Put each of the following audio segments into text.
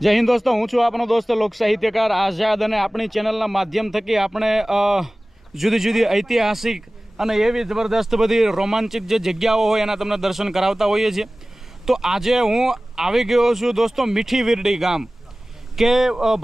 જય હિન્દ દોસ્તો, હું છું આપણો દોસ્ત લોક સાહિત્યકાર આઝાદ અને આપણી ચેનલના માધ્યમ થકી આપણે જુદી જુદી ઐતિહાસિક અને એવી જબરદસ્ત બધી રોમાંચિત જે જગ્યાઓ હોય એના તમને દર્શન કરાવતા હોઈએ છીએ. તો આજે હું આવી ગયો છું દોસ્તો મીઠી વિરડી ગામ કે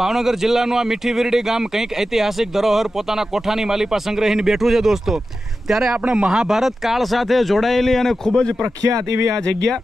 ભાવનગર જિલ્લાનું આ મીઠી ગામ કંઈક ઐતિહાસિક ધરોહર પોતાના કોઠાની માલિપા સંગ્રહીને બેઠું છે દોસ્તો. ત્યારે આપણે મહાભારત કાળ સાથે જોડાયેલી અને ખૂબ જ પ્રખ્યાત એવી આ જગ્યા.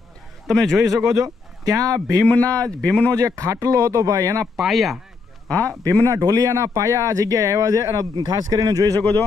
તમે જોઈ શકો છો. ત્યાં ભીમના ભીમનો જે ખાટલો હતો ભાઈ એના પાયા. હા ભીમના ઢોલિયાના પાયા આ જગ્યાએ આવ્યા છે. અને ખાસ કરીને જોઈ શકો છો.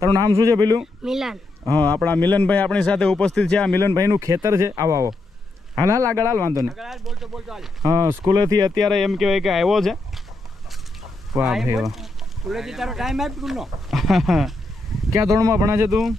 તારું નામ શું છે પેલું મિલન. હા આપણા મિલનભાઈ આપણી સાથે ઉપસ્થિત છે. આ મિલનભાઈનું ખેતર છે. આવો આવો. હાલ હાલ આગળ હાલ વાંધો નહીં. હા સ્કૂલેથી અત્યારે એમ કહેવાય કે આવ્યો છે. વાહ ભાઈ વાહ. ક્યાં ધોરણમાં ભણે છે તું?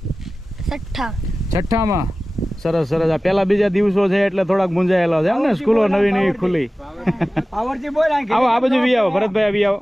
છઠ્ઠા. છઠ્ઠામાં? સરસ સરસ. આ પેલા બીજા દિવસો છે એટલે થોડાક મુંજાયેલા છે એમ ને સ્કૂલો નવી નવી ખુલી. આવો આ બાજુ વી આવો ભરતભાઈ આવી આવો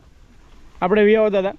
આપણે વી આવો દાદા.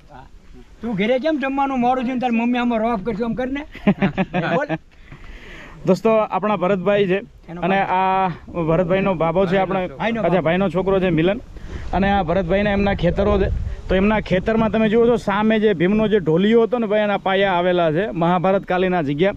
તું ઘરે કેમ જમવાનું મોડું છે ને તારી મમ્મી આમાં રોફ કરશું એમ કરીને? દોસ્તો આપણા ભરતભાઈ છે અને આ ભરતભાઈનો બાબો છે આપણે અચ્છા ભાઈનો છોકરો છે મિલન. અને આ ભરતભાઈના એમના ખેતરો છે. તો એમના ખેતરમાં તમે જુઓ છો સામે જે ભીમનો જે ઢોલિયો હતો ને ભાઈ એના પાયા આવેલા છે મહાભારત કાલીના જગ્યા.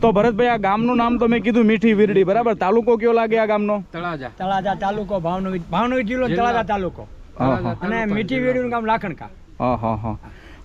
તો ભરતભાઈ આ ગામનું નામ તો મેં કીધું મીઠી વીરડી બરાબર? તાલુકો કયો લાગે આ ગામનો? તળાજા. તળાજા તાલુકો ભાવનગર ભાવનગર જિલ્લો તળાજા તાલુકો. હા અને મીઠી વીરડીનું ગામ લાખણકા. હા હા હા.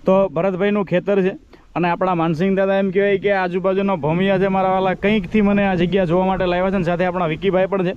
તો ભરતભાઈનું ખેતર છે અને આપણા માનસિંહ દાદા એમ કહેવાય કે આજુબાજુનો ભૂમિયા છે મારા વાલા. કંઈકથી મને આ જગ્યા જોવા માટે લાવ્યા છે અને સાથે આપણા વિકીભાઈ પણ છે.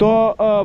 તો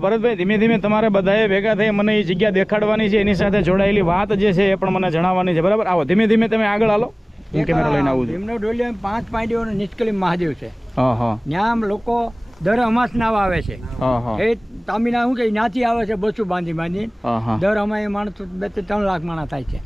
ભરતભાઈ ધીમે ધીમે તમારે બધાએ ભેગા થઈ મને એ જગ્યા દેખાડવાની છે. એની સાથે જોડાયેલી વાત જે છે એ પણ મને જણાવવાની છે. બરાબર? આવો ધીમે ધીમે તમે આગળ હાલો. હું કેમેરા લઈને આવું છું. ભીમનો ડોલિયો પાંચ પાંડીઓનો નિષ્કલી મહાદેવ છે. હા હા. ત્યાં લોકો દર અમાસ નાવ આવે છે. એ તામીના શું કે નાથી આવે છે બસું બાંધી બાંધી. દર અમાય માણસો બેથી ત્રણ લાખ માણસ થાય છે.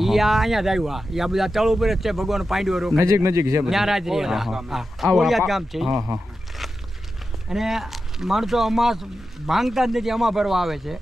ઈ આ અહીંયા જ આવ્યું આ. ઈ આ બધા તળ ઉપર જ છે ભગવાન પાંડ્યો રોક નજીક નજીક છે. ત્યાં રાજ રહ્યા હા, હા. આવો કોળિયાદ આપા- ગામ છે અને માણસો અમાસ ભાંગતા જ નથી અમા ભરવા આવે છે.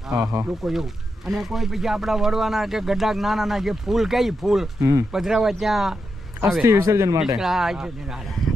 લોકો એવું. અને કોઈ પછી આપણા વડવાના કે ગડાક નાના જે ફૂલ કઈ ફૂલ પધરાવા ત્યાં અસ્થિ વિસર્જન માટે. ને.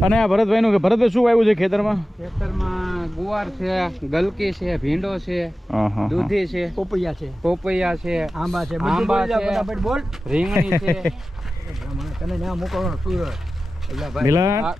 અને આ ભરતભાઈનું કે ભરતભાઈ શું આવ્યું છે ખેતરમાં? ખેતરમાં ગુવાર છે ગલકી છે ભીંડો છે હા હા હા. દૂધી છે પોપૈયા છે. પોપૈયા છે આંબા છે. આંબા છે. બોલ. રીંગણી છે. તને ત્યાં મોકલવાનો સુર મિલન આ-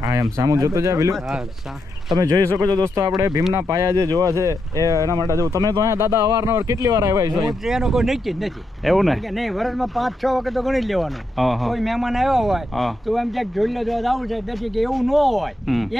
હા એમ સામું જોતો જા વિલુ હા, સા- તમે જોઈ શકો છો દોસ્તો આપણે ભીમના પાયા જે જોવા છે એ એના માટે જવું તમે તો અહીંયા દાદા અવારનવાર કેટલી વાર આવ્યા છો એનો કોઈ નક્કી જ નથી. એવું ને? કે નહીં વર્ષમાં પાંચ છ વખત તો ગણી જ લેવાનું. કોઈ મહેમાન આવ્યો હોય તો એમ ક્યાંક જોઈ લો તો આવું છે પછી કે એવું ન હોય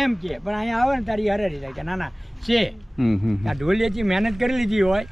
એમ કે. પણ અહીંયા આવે ને તારી હરેરી થાય કે ના ના છે. આ ઢોલિયાથી મહેનત કરી લીધી હોય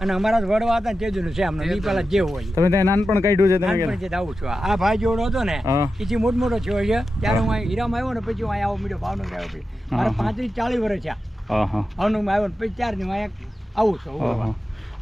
અને અમારા વડવા હતા ને તેજુનું છે અમને ઈ પેલા જે હોય. તમે ત્યાં નાનપણ કાઢ્યું છે તમે કે જ આવું છું. આ ભાઈ જોડો હતો ને એથી મોટ મોટો થયો છે ત્યારે હું હીરામાં આવ્યો ને પછી હું આવો મીડો ભાવનગર આવ્યો પછી. મારે હા. પાંત્રીસ ચાલીસ વર્ષ છે હા હા. ભાવનગરમાં આવ્યો ને પછી ત્યારથી હું અહીંયા આવું છું.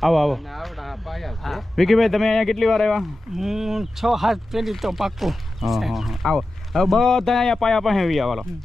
આવો આવો. અને આવડા પાયા હા. છે વિકીભાઈ તમે અહીંયા કેટલી વાર આવ્યા? હું છ હાથ પેલી તો પાક્કું. હા હા હા. આવો. હવે બધા અહીંયા પાયા પાસે આવી.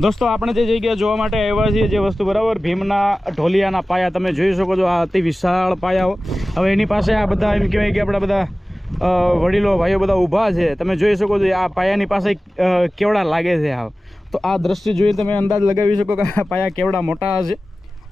દોસ્તો આપણે જે જગ્યા જોવા માટે આવ્યા છીએ જે વસ્તુ બરાબર ભીમના ઢોલિયાના પાયા તમે જોઈ શકો છો આ અતિ વિશાળ પાયાઓ હવે એની પાસે આ બધા એમ કહેવાય કે આપણા બધા વડીલો ભાઈઓ બધા ઊભા છે. તમે જોઈ શકો છો આ પાયાની પાસે કેવડા લાગે છે આ. તો આ દ્રશ્ય જોઈ તમે અંદાજ લગાવી શકો કે આ પાયા કેવડા મોટા હશે.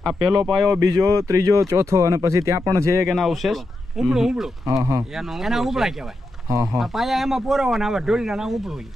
આ પહેલો પાયો બીજો ત્રીજો ચોથો અને પછી ત્યાં પણ છે કે ના અવશેષ. ઉપડું ઉપડું. હા હા. એના ઉપડા કહેવાય. હા હા. પાયા એમાં પોરવાના આવે ઢોલીના ઉપડું.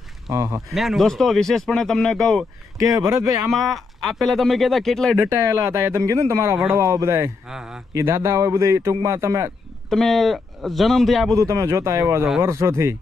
દોસ્તો વિશેષપણે તમને કહું કે ભરતભાઈ આમાં આપેલા પેલા તમે કહેતા કેટલાય ડટાયેલા હતા એ તમે કીધું ને તમારા વડવાઓ બધા હા હા. એ દાદા હોય બધા ટૂંકમાં તમે તમે જન્મથી આ બધું તમે જોતા આવ્યા છો વર્ષોથી.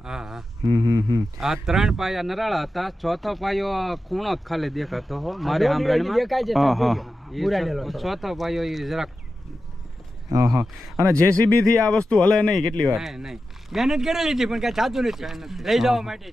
આ ત્રણ પાયા નરાળા હતા ચોથો પાયો ખૂણો ખાલી દેખાતો હો મારે. ચોથો પાયો એ જરાક હા હા અને જેસીબી થી આ વસ્તુ હલે નહીં કેટલી વાર? મહેનત કરેલી હતી પણ કઈ થતું નથી. લઈ જવા માટે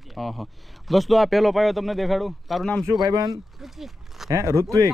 દોસ્તો આ પહેલો પાયો તમને દેખાડું. તારું નામ શું ભાઈબંધ? હે ઋત્વિક?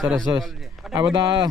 સરસ સરસ. આ બધા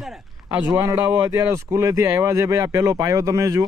આ જુવાનડાઓ અત્યારે સ્કૂલેથી આવ્યા છે ભાઈ આ પહેલો પાયો તમે જુઓ.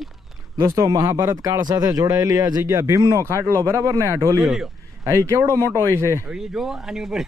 દોસ્તો મહાભારત કાળ સાથે જોડાયેલી આ જગ્યા ભીમનો ખાટલો બરાબર ને આ ઢોલિયો ઢોલિયો. કેવડો મોટો હોય છે? હવે જો આની ઉપર.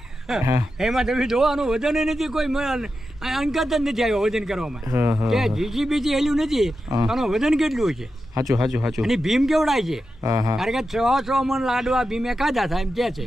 એમાં તમે જોવાનું વજન નથી કોઈ અંકત જ નથી આવ્યો વજન કરવામાં. જીજી બીજી હેલ્યું નથી આનું વજન કેટલું છે? સાચું સાચું સાચું અને ભીમ કેવડાય છે? કારણ કે છ છ મણ લાડવા ભીમે ખાધા થાય એમ કે છે.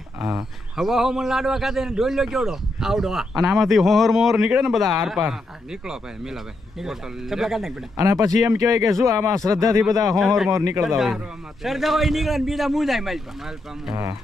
હવા હો મણ લાડવા ખાધા ને ઢોલ્યો કેવડો આવડો અને આમાંથી હોહર મોહર નીકળે ને બધા આર પાર. નીકળો ભાઈ બેટા. અને પછી એમ કહેવાય કે શું આમાં શ્રદ્ધાથી બધા હોહર મોહર નીકળતા હોય. શ્રદ્ધા હોય નીકળે ને બીજા મુંજાય માલપા. માલ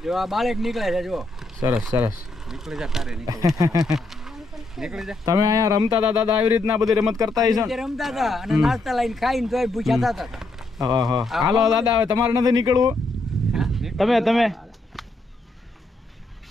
જો આ બાળક નીકળે છે જો સરસ સરસ. નીકળી જા તારે નીકળી તમે અહીંયા રમતા હતા દાદા આવી રીતના બધી રમત કરતા હશો રમતા હતા અને નાસ્તા લઈને ખાઈને તોય ભૂખ્યા હતા. હાલો દાદા હવે તમારે નથી નીકળવું? તમે તમે.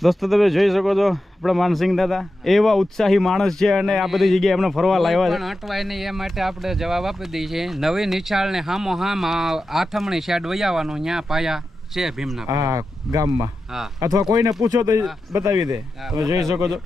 દોસ્તો તમે જોઈ શકો છો આપણા માનસિંહ દાદા. એવા ઉત્સાહી માણસ છે અને આ બધી જગ્યાએ એમને ફરવા લાવ્યા છે. પણ અટવાય નહીં એ માટે આપણે જવાબ આપી દઈએ છીએ. નવી નિશાળ ને હામો હામ આથમણી શેડ વૈયાવાનો ત્યાં પાયા છે ભીમના હા ગામમાં. હા. અથવા કોઈને પૂછો તો બતાવી દે. તમે જોઈ શકો છો.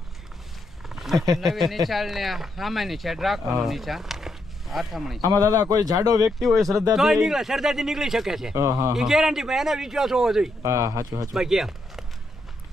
નવી નિશાળ ને સામાન્ય શેડ રાખવાનો હા. આમાં દાદા કોઈ જાડો વ્યક્તિ હોય શ્રદ્ધા તો નીકળે શ્રદ્ધાથી નીકળી શકે છે. એ ગેરંટી ભાઈ એને વિશ્વાસ હોવો જોઈએ. હા સાચું સાચું. ભાઈ કેમ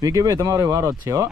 વિકીભાઈ તમારો વારો જ છે હો.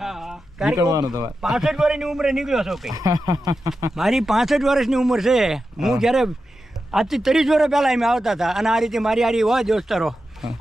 નીકળવાનો તમારે. પાસઠ વર્ષની ઉંમરે નીકળ્યો છો કઈ મારી પાસઠ વર્ષની ઉંમર છે. હું જ્યારે આજથી ત્રીસ વર્ષ પહેલા એમ આવતા હતા અને આ રીતે મારી આરી હોય દોસ્તરો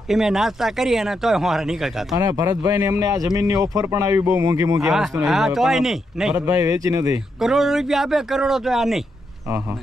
એ મેં નાસ્તા કરી અને તોય હોરા નીકળતા હતા. અને ભરતભાઈ ને એમને આ જમીનની ઓફર પણ આવી બહુ મોંઘી મોંઘી વસ્તુ વસ્તુની. હા, તોય નહીં, નહીં. ભરતભાઈ વેચી નથી. કરોડો રૂપિયા આપે કરોડો તો આ નહીં. હા હા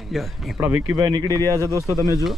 આપણા વિકીભાઈ નીકળી રહ્યા છે દોસ્તો તમે જુઓ.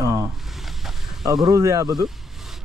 હા. અઘરું છે આ બધું.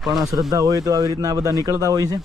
પણ આ શ્રદ્ધા હોય તો આવી રીતના આ બધા નીકળતા હોય છે.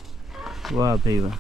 વાહ ભાઈ વાહ.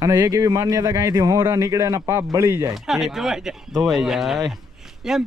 અને એક એવી માન્યતા કે અહીંથી હોરા નીકળે અને પાપ બળી જાય. ધોવાઈ જાય. એમ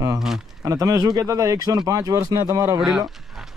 હા. અને તમે શું કેતા હતા? એકસો ને પાંચ વર્ષના તમારા વડીલો?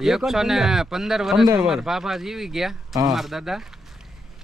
એકસો ને પંદર વર્ષ પંદર વર્ષ. બાબા જીવી ગયા અમારા દાદા.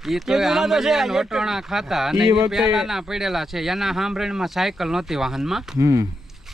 ઈ તો તે છે, નોટોણા ખાતા અને ઈ વખતે- પડેલા છે. એના હાંભળીમાં સાયકલ નહોતી વાહનમાં.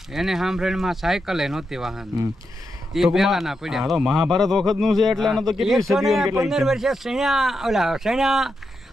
એને હાંભળીમાં સાયકલ નહોતી વાહન. હમ. ઈ ટૂંકમાં- પહેલાના પડ્યા. હા તો મહાભારત વખતનું છે એટલે તો કેટલી ને પંદર વર્ષે ઓલા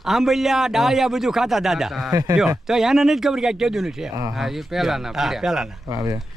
આંબલિયા ડાળિયા બધું ખાતા દાદા. જો તો એને નથી ખબર કે કેદું છે. એ પહેલાના પહેલાના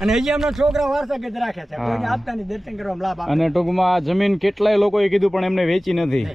અને હજી એમના છોકરા વારસા કે રાખે છે. કોઈને આપતા નહીં દર્શન કરવામાં લાભ અને ટૂંકમાં જમીન કેટલાય લોકોએ કીધું પણ એમને વેચી નથી.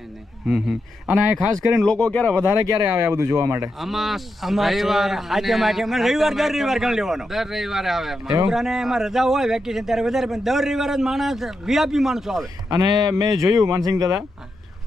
અને આ ખાસ કરીને લોકો ક્યારે વધારે ક્યારે આવે આ બધું જોવા માટે? આમાં આમાં છે, રવિવાર આજે અને માટે મને રવિવાર દર રવિવાર ગણ લેવાનો. દર રવિવારે આવે છોકરાને એમાં રજા હોય વેકેશન ત્યારે વધારે પણ દર રવિવારે જ માણસ વીઆઈપી માણસો આવે. અને મેં જોયું માનસિંહ દાદા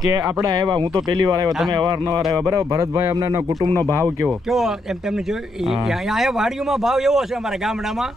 કે આપણે આવ્યા હું તો પહેલી વાર આવ્યો તમે અવારનવાર આવ્યા. બરાબર? ભરતભાઈ અમને કુટુંબનો ભાવ કેવો? કેવો? એમ તમને જોયું. અહીંયા વાડીઓમાં ભાવ એવો છે અમારા ગામડામાં.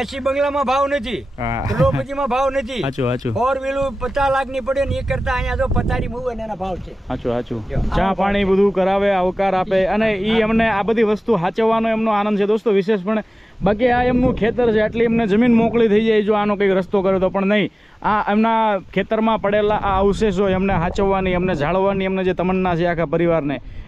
એસી બંગલામાં ભાવ નથી. હા. ભાવ નથી. સાચું સાચું ફોર વ્હીલર પચાસ લાખની પડે ને એ કરતા અહીંયા જો પતારી મૂવે ને એના ભાવ છે. સાચું સાચું ચા પાણી બધું કરાવે આવકાર આપે અને એ એમને આ બધી વસ્તુ સાચવવાનો એમનો આનંદ છે. દોસ્તો વિશેષપણે બાકી આ એમનું ખેતર છે એટલે એમને જમીન મોકળી થઈ જાય જો આનો કંઈક રસ્તો કર્યો તો પણ નહીં. આ એમના ખેતરમાં પડેલા આ અવશેષો એમને સાચવવાની એમને જાળવવાની એમને જે તમન્ના છે આખા પરિવારને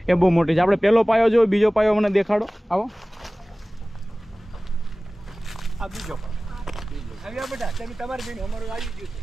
એ બહુ મોટી છે. આપણે પહેલો પાયો જો બીજો પાયો મને દેખાડો. આવો. આ બીજો. આવ્યા બેટા તમે તમારી બેન અમારું આવી ગયું છે.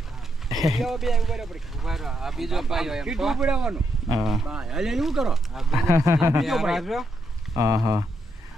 આવ્યા બે ઊભા રહો પડી. ઊભા રહો, આ બીજો પાયો એમ સીધું તો. ઉપડાવવાનું. હા. હા,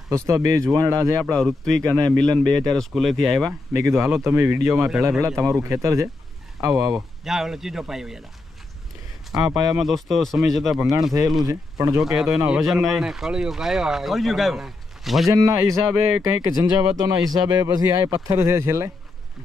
દોસ્તો બે જુવાનડા છે આપણા ઋત્વિક અને મિલન બે અત્યારે સ્કૂલેથી આવ્યા. મેં કીધું હાલો તમે વિડીયોમાં ભેળા ભેળા તમારું ખેતર છે. આવો આવો. જા ઓલો સીધો પાયો આ પાયામાં દોસ્તો સમય જતાં ભંગાણ થયેલું છે. પણ જો કે તો એના વજન વજનના. વજનના હિસાબે કંઈક ઝંઝાવતોના હિસાબે પછી આ પથ્થર છે છેલ્લે.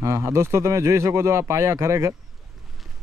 હા હા દોસ્તો તમે જોઈ શકો છો આ પાયા ખરેખર.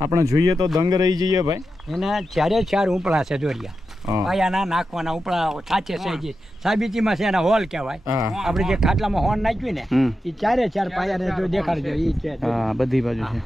આપણે જોઈએ તો દંગ રહી જઈએ ભાઈ. એના ચારે ચાર ઉપડા છે દોરિયા. હા પાયાના નાખવાના ઉપડા સાચે છે જે સાબિતીમાં છે એના હોલ કહેવાય. આપણે જે ખાટલામાં હોર્ન નાખ્યું ને એ ચારે ચાર પાયાને જો દેખાડજો એ છે. હા બધી બાજુ છે.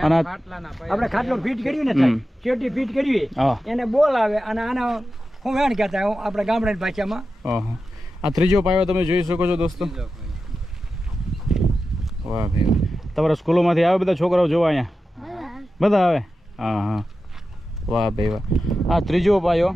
અને આપણે ખાટલો ફિટ કર્યું ને ચેટી ફિટ કરવી એને બોલ આવે અને આના હું વેણ કહેતા હું આપણે ગામડાની ભાષામાં. આ ત્રીજો પાયો તમે જોઈ શકો છો દોસ્તો. વાહ ભાઈ. તમારા સ્કૂલોમાંથી આવે બધા છોકરાઓ જોવા અહીંયા? બધા આવે? હા હા. વાહ ભાઈ વાહ. આ ત્રીજો પાયો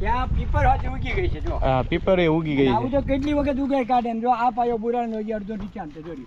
ત્યાં પીપર હાથે ઉગી ગઈ છે જો. આ પીપર એ ઉગી ગઈ છે. તો કેટલી વખત ઉગાડ કાઢે જો આ પાયો બુરાનો હજી અડધો નીચાણ છે જોડી.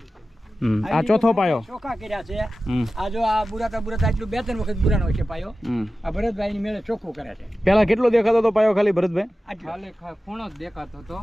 આ ચોથો પાયો. ચોખા કર્યા છે. આ જો આ બુરાતા બુરાતા એટલું બે ત્રણ વખત બુરાનો છે પાયો. આ ભરતભાઈ ની મેળે ચોખ્ખું કરે છે. પેલા કેટલો દેખાતો હતો પાયો ખાલી ભરતભાઈ? ખાલી ખૂણો જ દેખાતો હતો.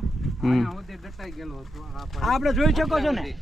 આપણે જોઈ શકો છો ને.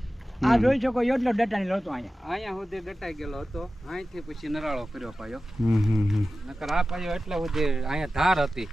આ જોઈ શકો એટલો ડટાની લોતો અહીંયા. અહીંયા સુધી દટાઈ ગયેલો હતો. અહીંથી પછી નરાળો કર્યો પાયો. હમ હમ હમ. નકર આ પાયો એટલે સુધી અહીંયા ધાર હતી.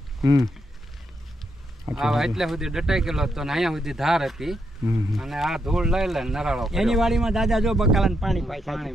આ એટલે સુધી ડટાઈ ગયેલો હતો ને અહીંયા સુધી ધાર હતી. અને આ ધૂળ લઈ લે નરાળો એની વાડીમાં દાદા જો બકાલાને પાણી પાય પાણી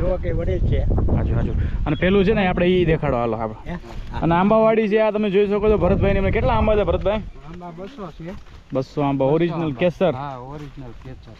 જો કે વડે છે. હાજુ હાજુ અને પેલું છે ને આપણે ઈ દેખાડો હાલો આપણે અને આંબાવાડી છે આ તમે જોઈ શકો છો ભરતભાઈ ને કેટલા આંબા છે ભરતભાઈ? આંબા બસો છે. બસો આંબા ઓરિજિનલ કેસર. હા ઓરિજિનલ કેસર.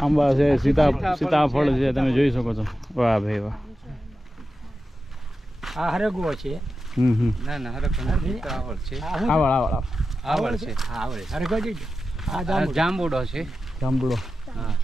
આંબા છે સીતા સીતાફળ છે. તમે જોઈ શકો છો. વાહ ભાઈ વાહ. આ હરગવો છે. હમ હમ. ના ના આવડ છે. આ આવળ આવળ આવળ. છે? હા, આવડે હરગવો જ આ આ જાંબુ. જાંબુડો છે. જાંબુડો. હા.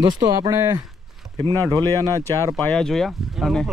દોસ્તો આપણે ભીમના ઢોલિયાના ચાર પાયા જોયા અને.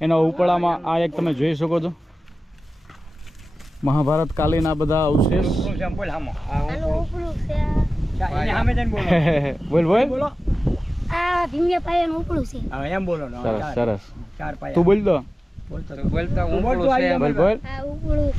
એના ઉપળામાં આ એક તમે જોઈ શકો છો. મહાભારત કાલીન આ બધા અવશેષ. બોલ હામો. આ. આનું ઉપલું છે ચા, એની સામે જઈને બોલો. બોલ બોલ. બોલો. આ ભીમિયા પાયાનું ઉપલું છે. હા, એમ બોલો ને. સરસ સરસ. તું બોલ દો બોલતો બોલતા બોલ બોલ આ ઉપલું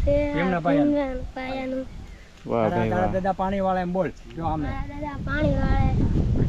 છે ભીમના આ પાયાનું. ભીમના પાયાનું વાહ. ભાઈ વાહ દાદા પાણી વાળા એમ બોલ જો આમે દાદા પાણી વાળે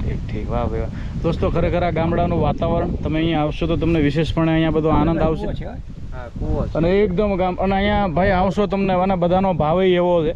ઠીક ઠીક વાહ ભાઈ વાહ. દોસ્તો ખરેખર આ ગામડાનું વાતાવરણ તમે અહીંયા આવશો તો તમને વિશેષપણે અહીંયા બધો આનંદ આવશે. અને એકદમ ગામ અને અહીંયા ભાઈ આવશો તમને બધાનો ભાવ એવો છે.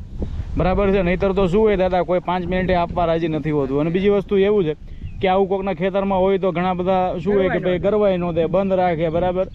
બરાબર છે નહીતર તો શું હોય દાદા કોઈ પાંચ મિનિટે આપવા રાજી નથી હોતું. અને બીજી વસ્તુ એવું છે કે આવું કોકના ખેતરમાં હોય તો ઘણા બધા શું હોય કે ભાઈ ગરવાય નો દે બંધ રાખે બરાબર?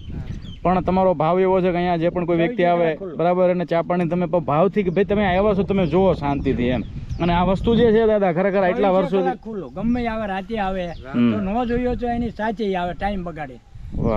પણ તમારો ભાવ એવો છે કે અહીંયા જે પણ કોઈ વ્યક્તિ આવે બરાબર અને ચા પાણી તમે ભાવથી કે ભાઈ તમે આવ્યા છો તમે જુઓ શાંતિથી એમ. અને આ વસ્તુ જે છે દાદા ખરેખર એટલા વર્ષો વર્ષોથી ગમે આવે રાતે આવે. તો ન જોયો તો એની સાચે આવે ટાઈમ બગાડે.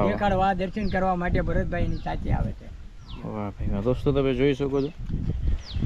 દેખાડવા દર્શન કરવા માટે ભરતભાઈ એની સાચે આવે છે. વાહ ભાઈ દોસ્તો તમે જોઈ શકો છો.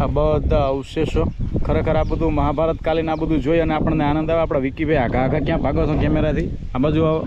આ બધા અવશેષો ખરેખર આ બધું મહાભારત કાલીન આ બધું જોઈ અને આપણને આનંદ આવે. આપણા વિકીભાઈ આઘા આઘા ક્યાં ભાગો છો કેમેરાથી? આ બાજુ આવો.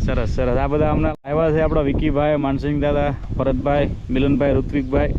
સરસ સરસ. આ બધા હમણાં આવ્યા છે આપણા વિકીભાઈ માનસિંહ દાદા ભરતભાઈ મિલનભાઈ ઋત્વિકભાઈ.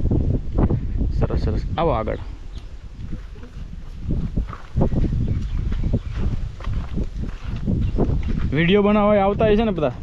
સરસ સરસ. આવો આગળ. વીડિયો બનાવવા આવતા હશે ને બધા?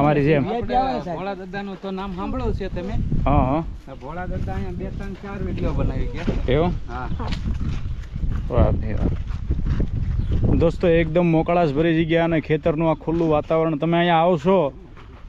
અમારી જેમ. ભોળા દાદા નું તો નામ સાંભળ્યું છે તમે? હા હા. ભોળા દાદા અહીંયા બે ત્રણ ચાર વીડિયો બનાવી ગયા. એવું? હા. વાહ ભાઈ વાહ. દોસ્તો એકદમ મોકળાશ ભરી જગ્યા અને ખેતરનું આ ખુલ્લું વાતાવરણ. તમે અહીંયા આવશો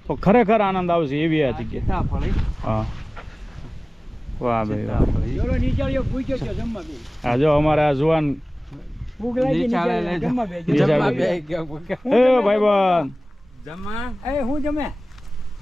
તો ખરેખર આનંદ આવશે એવી આ જગ્યા. હા. વાહ ભાઈ આ જો અમારે આ જુવાન હું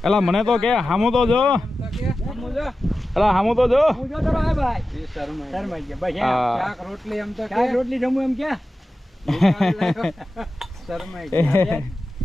એલા મને તો કે હામો તો જો. કે, હું. એલા હામું તો જો. હું હે. હા. રોટલી એમ તો રોટલી જમું એમ ગયા.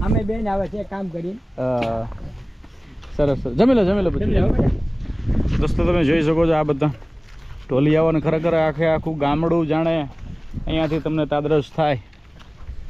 અમે બેન આવે છે કામ કરીને અ, સરસ જમી લો જમી લો. દોસ્તો તમે જોઈ શકો છો આ બધા. ઢોલિયાઓને ખરેખર આખે આખું ગામડું જાણે અહીંયાથી તમને તાદરસ થાય.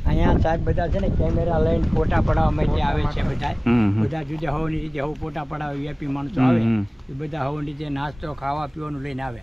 અહીંયા સાહેબ બધા છે ને કેમેરા લઈને ફોટા પડાવવા માટે આવે છે બધા. બધા જુદા હવાની રીતે હોવ ફોટા પડાવે વીઆઈપી માણસો આવે એ બધા હવાની રીતે નાસ્તો ખાવા પીવાનું લઈને આવે.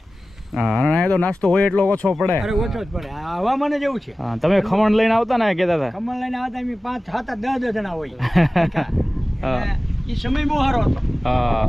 હા તો નાસ્તો હોય એટલો ઓછો પડે. અરે ઓછો જ પડે. આ હવામાન જ એવું છે. હા તમે ખમણ લઈને આવતા ને કહેતા હતા. ખમણ લઈને આવતા એમ પાંચ સાત દસ દસ જણા હોય. એ સમય બહુ સારો હતો. હા.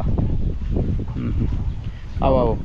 હમ, હમ. આવો આવો.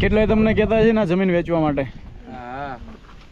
કેટલાય તમને કહેતા છે ને જમીન વેચવા માટે? હા.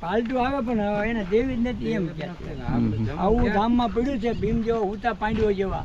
પાલતુ આવે પણ એને દેવી જ નથી એમ આવું ગામમાં આવું ગામમાં પડ્યું છે ભીમ જેવો ઉતા પાંડવો જેવા.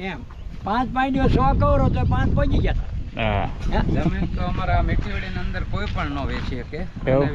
એમ. પાંચ પાંડવો સો કવરો તો પાંચ પહોંચી ગયા? જમીન તો અમારા મીઠીવાડીની અંદર કોઈ પણ ન વેચી શકે.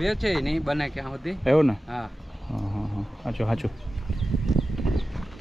વેચે નહીં બને ક્યાં સુધી. એવું ને? હા. હા હા હા. સાચું સાચું.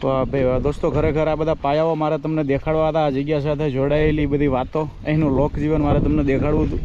તો ભાઈ દોસ્તો ખરેખર આ બધા પાયાઓ મારે તમને દેખાડવા હતા આ જગ્યા સાથે જોડાયેલી બધી વાતો. અહીંનું લોકજીવન મારે તમને દેખાડવું હતું.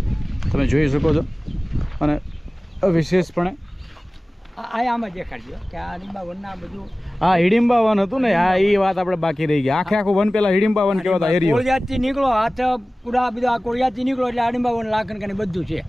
તમે જોઈ શકો છો. અને વિશેષપણે આ આ આમાં દેખાડજો કે આ લીંબા વનના બધું હા હિડિંબા વન હતું ને આ એ વાત આપણે બાકી રહી ગઈ. આખે આખું વન પેલા હિડિંબા વન કહેવાતા એરિયો. કોળિયાથી નીકળો હાથ પૂરા બધા કોળિયાથી નીકળો એટલે હિડિંબા વન લાખન કને બધું છે.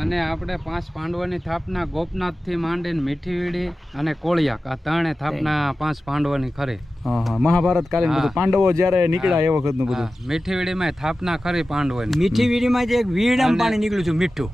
અને આપણે પાંચ પાંડવોની સ્થાપના ગોપનાથથી માંડીને મીઠીવીડી અને કોળિયાક આ ત્રણે સ્થાપના પાંચ પાંડવોની ખરી. હા હા. મહાભારત કાલીન બધું પાંડવો જ્યારે નીકળ્યા એ વખતનું બધું. મીઠીવીડીમાં સ્થાપના ખરી પાંડવોની. મીઠી વીડીમાં એક વીડામ પાણી નીકળ્યું છે મીઠું.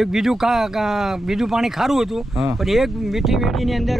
એક બીજું બીજું પાણી ખારું હતું પણ એક મીઠી વીડીની અંદર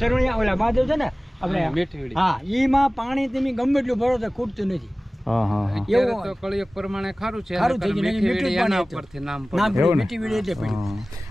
સરવણિયા ઓલા મહાદેવ છે ને આપણે મીઠીવીડી. હા એમાં પાણી તમે ગમે એટલું ભરો તો ખૂટતું નથી.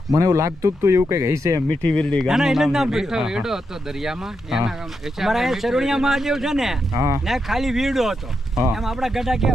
મને એવું લાગતું હતું એવું કંઈક હશે મીઠી વીરડી દરિયામાં. ખાલી વીરડો હતો. એમ આપડા ગઢા કે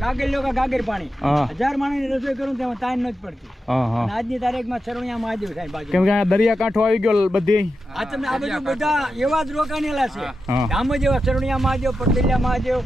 ગાગર લો કે ગાગર પાણી. હજાર માણસની રસોઈ કરું તેમાં તાન નથી પડતી. આજની તારીખમાં સરવણિયા મહાદેવ સાહેબ બાજુ કેમ કે દરિયા કાંઠો આવી ગયો બધી. આ તમને આ બધું બધા એવા જ રોકાણેલા છે. ગામ જ એવા સરવણિયા મહાદેવ પટેલિયા મહાદેવ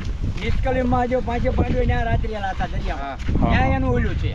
નિષ્કલી મહાદેવ પાંચે પાંડવે ત્યાં રાત્રિયેલા હતા દરિયા ત્યાં એનું ઓલું છે.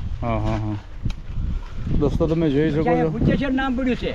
દોસ્તો તમે જોઈ શકો છો. ઉચ્ચેશ્વર નામ પડ્યું છે.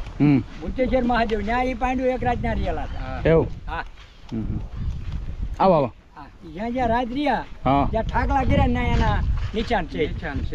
ઉચ્ચેશ્વર મહાદેવ. ત્યાં એ પાંડુ એક રાત ના રહેલા હતા. એવું? હા. આવો આવો. જ્યાં જ્યાં રાત રહ્યા જ્યાં ઠાકલા કર્યા ને એના નિશાન છે.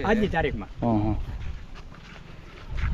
આજની તારીખમાં. હા હા.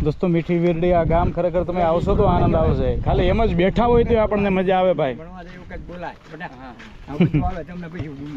દોસ્તો મીઠી વીરડી આ ગામ ખરેખર તમે આવશો તો આનંદ આવશે. ખાલી એમ જ બેઠા હોય તો આપણને મજા આવે ભાઈ.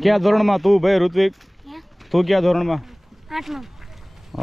ક્યાં ધોરણમાં તું ભાઈ ઋત્વિક? તું ક્યાં ધોરણમાં?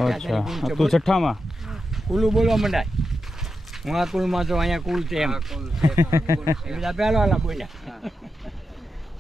અચ્છા. તું છઠ્ઠામાં? કુલું બોલવા મંડાય. હું આ કુલમાં તો અહીંયા કુલ છે એમ. છે, છે. બોલ્યા.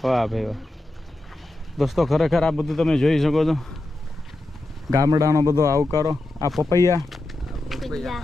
વાહ ભાઈ વાહ. દોસ્તો ખરેખર આ બધું તમે જોઈ શકો છો. ગામડાનો બધો આવકારો. આ પપૈયા.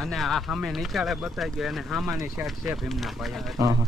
અને આ સામે નીચાળે બતાવી ગયો અને હામાની સાઈડ છે ભીમના પાયા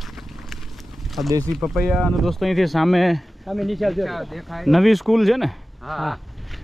આ દેશી પપૈયા અને દોસ્તો અહીંથી સામે સામે દેખાય. નવી સ્કૂલ છે ને? હા.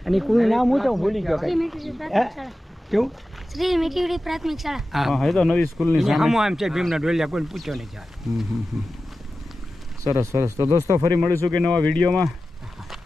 અને કુલનું નામ હું તો ભૂલી ગયો કેવું? શ્રી મીઠી પ્રાથમિક શાળા. હા. એ તો નવી સ્કૂલની સામે. આમ છે ભીમના ડોલિયા કોઈ પૂછ્યો નહીં ચાલ. સરસ સરસ. તો દોસ્તો ફરી મળીશું કે નવા વિડીયોમાં.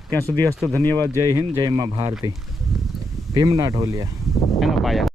ત્યાં સુધી હસ્તો ધન્યવાદ. જય હિન્દ જય મા ભારતી. ભીમના ઢોલિયા એના પાયા.